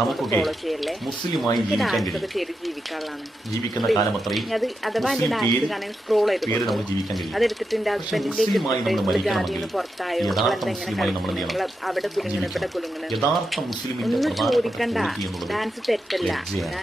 നമുക്കൊക്കെ മുസ്ലിമായി ജീവിക്കാൻ കഴിയും ജീവിക്കുന്ന കാലം അത്രയും മുസ്ലിം പേര് പേര് നമ്മൾ ജീവിക്കാൻ കഴിയും. പക്ഷെ മുസ്ലിമായി നമ്മൾ മരിക്കണമെങ്കിൽ യഥാർത്ഥ മുസ്ലിമായി നമ്മൾ യഥാർത്ഥ മുസ്ലിമിന്റെ പ്രധാനപ്പെട്ട എന്നുള്ളത് ലജ്ജയാണ്.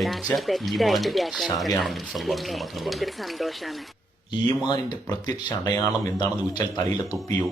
ലജ്ജ ശാഖയാണെന്ന് പ്രത്യക്ഷ അടയാളം എന്താണെന്ന് ചോദിച്ചാൽ തലയിലെ തൊപ്പിയോ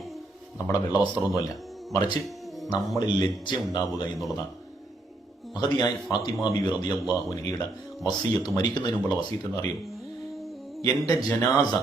നമ്മുടെ വെള്ളവസ്ത്രമൊന്നുമല്ല. മറിച്ച് നമ്മളിൽ ലജ്ജ ഉണ്ടാവുക എന്നുള്ളതാണ്. മഹതിയായ ഫാത്തിമ ബി റളിയല്ലാഹു അൻഹയുടെ വസീയത്ത് മരിക്കുന്നതിന് മുമ്പുള്ള വസീയത്ത് എന്നറിയും എന്റെ ജനാസ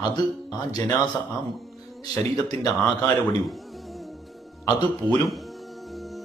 അത് ആ ജനാസ ആ ശരീരത്തിന്റെ ആകാര വടിവ് അതുപോലും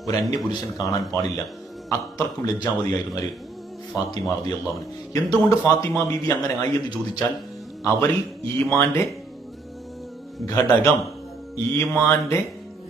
ഒരു അന്യപുരുഷൻ കാണാൻ പാടില്ല. അത്രക്കും ലജ്ജാവതിയായിരുന്നു ആര്? ഫാത്തിമ റതി അള്ളാഹുന് എന്തുകൊണ്ട് ഫാത്തിമ ബീവി അങ്ങനെ ആയി എന്ന് ചോദിച്ചാൽ അവരിൽ ഈമാന്റെ ഘടകം ഈമാന്റെ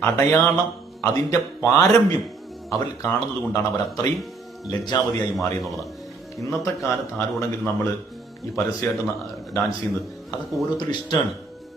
അടയാളം അതിന്റെ പാരമ്യം അവരിൽ കാണുന്നത് കൊണ്ടാണ് അവർ അത്രയും ലജ്ജാവതിയായി മാറിയെന്നുള്ളതാണ് ഇന്നത്തെ കാലത്ത് ആരോടെങ്കിലും നമ്മൾ ഈ പരസ്യമായിട്ട് ഡാൻസ് ചെയ്യുന്നത് അതൊക്കെ ഓരോരുത്തരും ഇഷ്ടമാണ്.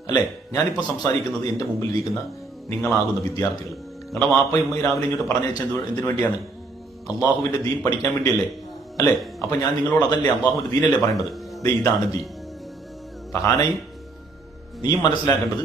അല്ലെ? ഞാനിപ്പോ സംസാരിക്കുന്നത് എന്റെ മുമ്പിലിരിക്കുന്ന നിങ്ങളാകുന്ന വിദ്യാർത്ഥികൾ. നിങ്ങളുടെ വാപ്പയും ഉമ്മയും രാവിലെ ഇങ്ങോട്ട് പറഞ്ഞയച്ച എന്തിനു വേണ്ടിയാണ്? അള്ളാഹുവിന്റെ ദീൻ പഠിക്കാൻ വേണ്ടിയല്ലേ? അല്ലേ? അപ്പൊ ഞാൻ നിങ്ങളോട് അതല്ലേ അള്ളാഹുവിന്റെ ദീനല്ലേ പറയേണ്ടത്? ദേ ഇതാണ് ദീൻ. തഹാനയും നീയും മനസ്സിലാക്കേണ്ടത്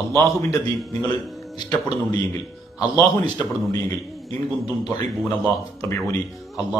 അള്ളാഹുവിന്റെ ദീൻ നിങ്ങൾ ഇഷ്ടപ്പെടുന്നുണ്ട് എങ്കിൽ അള്ളാഹുവിന് ഇഷ്ടപ്പെടുന്നുണ്ട് എങ്കിൽ ഇൻകുന്തും തൊഹിബൂൻ അള്ളാഹു തബിയോലി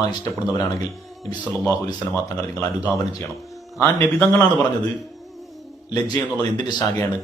ഇഷ്ടപ്പെടുന്നവരാണെങ്കിൽ നബി സല്ലാഹു അലൈഹി വസല്ലമ തങ്ങളെ നിങ്ങൾ അനുധാവനം ചെയ്യണം. ആ നബിതങ്ങളാണ് പറഞ്ഞത്. ലജ്ജ എന്നുള്ളത് എന്തിന്റെ ശാഖയാണ്?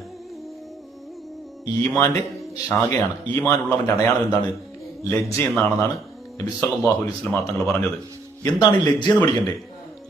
ഈമാന്റെ ശാഖയാണ്. ഈമാൻ ഉള്ളവന്റെ അടയാളം എന്താണ്? ലജ്ജ എന്നാണെന്നാണ് നബി സല്ലാഹു അലൈഹി വസല്ലമ തങ്ങൾ പറഞ്ഞത്. എന്താണ് ഈ ലജ്ജ എന്ന് പഠിക്കണ്ടേ?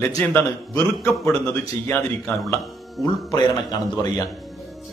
ലജ്ജ എന്താണ്? വെറുക്കപ്പെടുന്നത് ചെയ്യാതിരിക്കാനുള്ള ഉൾപ്രേരണക്കാണ് എന്ത് പറയുക.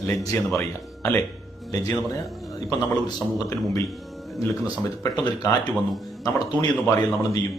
ലജ്ജ എന്ന് പറയുക. അല്ലെ? ലജ്ജ എന്ന് പറഞ്ഞാൽ ഇപ്പം നമ്മൾ ഒരു സമൂഹത്തിന് മുമ്പിൽ നിൽക്കുന്ന സമയത്ത് പെട്ടെന്നൊരു കാറ്റ് വന്നു നമ്മുടെ തുണി എന്ന് പറയാൻ നമ്മൾ എന്ത് ചെയ്യും?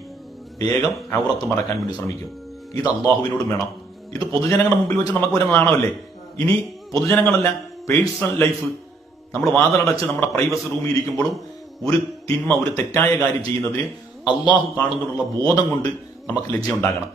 വേഗം ഔറത്ത് മറക്കാൻ വേണ്ടി ശ്രമിക്കും. ഇത് അള്ളാഹുവിനോടും വേണം. ഇത് പൊതുജനങ്ങളുടെ മുമ്പിൽ വെച്ച് നമുക്ക് വരുന്ന നാണമല്ലേ? ഇനി പൊതുജനങ്ങളല്ല പേഴ്സണൽ ലൈഫ്. നമ്മൾ വാതിലടച്ച് നമ്മുടെ പ്രൈവസി റൂമിൽ ഇരിക്കുമ്പോഴും ഒരു തിന്മ ഒരു തെറ്റായ കാര്യം ചെയ്യുന്നതിന് അള്ളാഹു കാണുന്നതിനുള്ള ബോധം കൊണ്ട് നമുക്ക് ലജ്ജ ഉണ്ടാകണം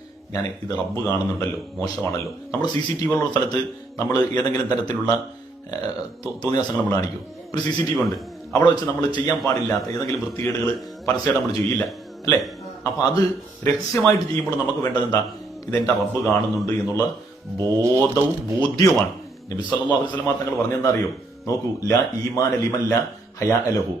ഞാൻ ഇത് റബ്ബ് കാണുന്നുണ്ടല്ലോ മോശമാണല്ലോ. നമ്മൾ സി സി ടി വി ഉള്ള സ്ഥലത്ത് നമ്മൾ ഏതെങ്കിലും തരത്തിലുള്ള ഏഹ്, തോ- തോന്നിയാസങ്ങൾ നമ്മൾ കാണിക്കും. ഒരു സി സി ടി വി ഉണ്ട്. അവിടെ വെച്ച് നമ്മൾ ചെയ്യാൻ പാടില്ലാത്ത ഏതെങ്കിലും വൃത്തികേടുകൾ പരസ്യമായിട്ട് നമ്മൾ ചെയ്യില്ല. അല്ലേ? അപ്പൊ അത് രഹസ്യമായിട്ട് ചെയ്യുമ്പോൾ നമുക്ക് വേണ്ടത് എന്താ? ഇതെന്റെ റബ്ബ് കാണുന്നുണ്ട് എന്നുള്ള ബോധവും ബോധ്യവുമാണ്. നബി സല്ലല്ലാഹു അലൈഹി തങ്ങൾ പറഞ്ഞെന്താ അറിയോ? നോക്കൂ ലാ ഈമാൻ അലിമല്ല ഹയാ അലഹു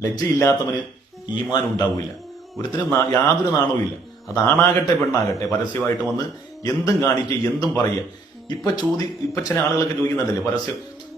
ലജ്ജയില്ലാത്തവന് ഈമാൻ ഉണ്ടാവില്ല. ഒരുത്തിന് യാതൊരു നാണവും ഇല്ല. അത് ആണാകട്ടെ പെണ്ണാകട്ടെ പരസ്യമായിട്ട് വന്ന് എന്തും കാണിക്കുക എന്തും പറയുക. ഇപ്പൊ ചോദി ഇപ്പൊ ചില ആളുകളൊക്കെ ചോദിക്കുന്നുണ്ടല്ലേ പരസ്യം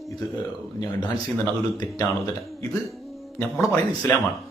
ഇത് ഡാൻസ് ചെയ്യുന്നുണ്ട് അതൊരു തെറ്റാണോ? തെറ്റാ. ഇത് നമ്മൾ പറയുന്നത് ഇസ്ലാമാണ്.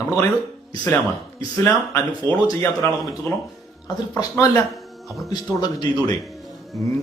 നമ്മൾ പറയുന്നത് ഇസ്ലാമാണ്. ഇസ്ലാം അതിന് ഫോളോ ചെയ്യാത്ത ഒരാളെന്ന് സംബന്ധിച്ചിടത്തോളം അതൊരു പ്രശ്നമല്ല. അവർക്ക് ഇഷ്ടമുള്ളതൊക്കെ ചെയ്തൂടെ.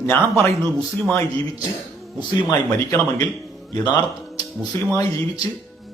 ഞാൻ പറയുന്നത് മുസ്ലിമായി ജീവിച്ച് മുസ്ലിമായി മരിക്കണമെങ്കിൽ യഥാർത്ഥ മുസ്ലിമായി ജീവിച്ച്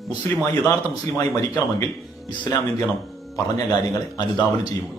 മുസ്ലിമായി യഥാർത്ഥ മുസ്ലിമായി മരിക്കണമെങ്കിൽ ഇസ്ലാം എന്ത് ചെയ്യണം? പറഞ്ഞ കാര്യങ്ങളെ അനുധാവനം ചെയ്യുമ്പോൾ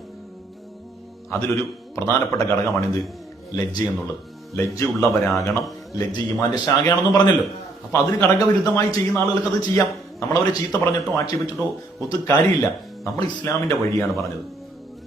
അതിലൊരു പ്രധാനപ്പെട്ട ഘടകമാണ് എന്ത്? ലജ്ജ എന്നുള്ളത്. ലജ്ജയുള്ളവരാകണം ലജ്ജ ഈമാന്റെ ശാഖയാണെന്നും പറഞ്ഞല്ലോ. അപ്പൊ അതിന് ഘടകവിരുദ്ധമായി ചെയ്യുന്ന ആളുകൾക്ക് അത് ചെയ്യാം. നമ്മളവരെ ചീത്ത പറഞ്ഞിട്ടോ ആക്ഷേപിച്ചിട്ടോ ഒത്തും കാര്യമില്ല. നമ്മൾ ഇസ്ലാമിന്റെ വഴിയാണ് പറഞ്ഞത്.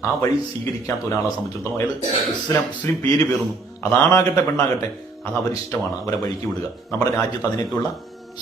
ആ വഴി സ്വീകരിക്കാത്ത ഒരാളെ സംബന്ധിച്ചിടത്തോളം അയാൾ ഇസ്ലാം മുസ്ലിം പേര് പേറുന്നു. അതാണാകട്ടെ പെണ്ണാകട്ടെ അത് അവരിഷ്ടമാണ്. അവരെ വഴിക്ക് വിടുക. നമ്മുടെ രാജ്യത്ത് അതിനൊക്കെയുള്ള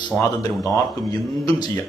സ്വാതന്ത്ര്യമുണ്ട്. ആർക്കും എന്തും ചെയ്യാം.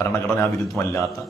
ഭരണഘടനാ വിരുദ്ധമല്ലാത്ത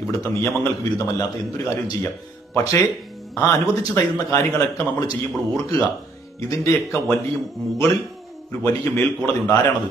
ഇവിടുത്തെ നിയമങ്ങൾക്ക് വിരുദ്ധമല്ലാത്ത എന്തൊരു കാര്യവും ചെയ്യാം. പക്ഷേ ആ അനുവദിച്ചു തരുന്ന കാര്യങ്ങളൊക്കെ നമ്മൾ ചെയ്യുമ്പോൾ ഓർക്കുക ഇതിന്റെയൊക്കെ വലിയ മുകളിൽ ഒരു വലിയ മേൽക്കോടതി ഉണ്ട് ആരാണത്?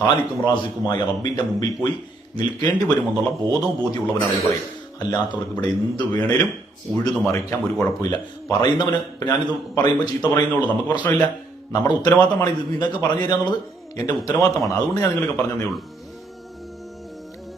ഖാലിക്കും റാസിക്കുമായ റബ്ബിന്റെ മുമ്പിൽ പോയി നിൽക്കേണ്ടി വരുമെന്നുള്ള ബോധവും ബോധ്യമുള്ളവനാണ് ഈ പറയും അല്ലാത്തവർക്ക് ഇവിടെ എന്ത് വേണേലും ഉഴുതു മറിക്കാം ഒരു കുഴപ്പമില്ല. പറയുന്നവന് ഇപ്പൊ ഞാനിത് പറയുമ്പോൾ ചീത്ത പറയുന്നുള്ളൂ നമുക്ക് പ്രശ്നമില്ല. നമ്മുടെ ഉത്തരവാദിത്തമാണ് ഇത്. നിങ്ങൾക്ക് പറഞ്ഞു തരിക എന്നുള്ളത് എന്റെ ഉത്തരവാദിത്തമാണ്. അതുകൊണ്ട് ഞാൻ നിങ്ങൾക്ക് പറഞ്ഞതേ ഉള്ളൂ.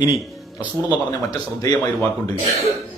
ഇനി റസൂലുള്ള പറഞ്ഞ മറ്റേ ശ്രദ്ധേയമായ ഒരു വാക്കുണ്ട്.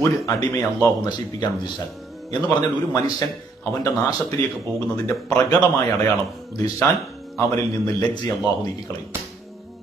ഒരു അടിമയെ അള്ളാഹു നശിപ്പിക്കാൻ ഉദ്ദേശിച്ചാൽ. എന്ന് പറഞ്ഞാൽ ഒരു മനുഷ്യൻ അവന്റെ നാശത്തിലേക്ക് പോകുന്നതിന്റെ പ്രകടമായ അടയാളം ഉദ്ദേശിച്ചാൽ അവനിൽ നിന്ന് ലജ്ജ അള്ളാഹു നീക്കിക്കളയും.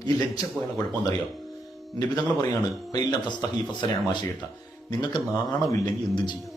ഈ ലജ്ജ പോയാലുള്ള കുഴപ്പമെന്നറിയാം നിബിതങ്ങൾ പറയാണ് ആശയട്ട തസ്തഹി ഫസ്സനഅമാശയിട്ട." നിങ്ങൾക്ക് നാണമില്ലെങ്കിൽ എന്തും ചെയ്യാം.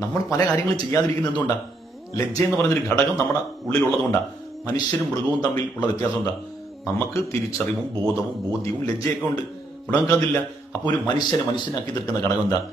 നമ്മൾ പല കാര്യങ്ങളും ചെയ്യാതിരിക്കുന്നത് എന്തുകൊണ്ടാ? ലജ്ജ എന്ന് പറഞ്ഞൊരു ഘടകം നമ്മുടെ ഉള്ളിലുള്ളതുകൊണ്ടാ മനുഷ്യരും മൃഗവും തമ്മിൽ ഉള്ള വ്യത്യാസം എന്താ? നമുക്ക് തിരിച്ചറിവും ബോധവും ബോധ്യവും ലജ്ജയൊക്കെ ഉണ്ട്. മൃഗങ്ങൾക്കതില്ല അപ്പൊ ഒരു മനുഷ്യനെ മനുഷ്യനാക്കി തീർക്കുന്ന ഘടകം എന്താ?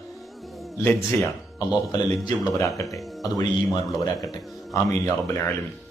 ലജ്ജയാണ്. അള്ളാഹു തല ലജ്ജയുള്ളവരാക്കട്ടെ അതുവഴി ഈമാനുള്ളവരാക്കട്ടെ. ആമീൻ യാ റബ്ബൽ ആലമീൻ.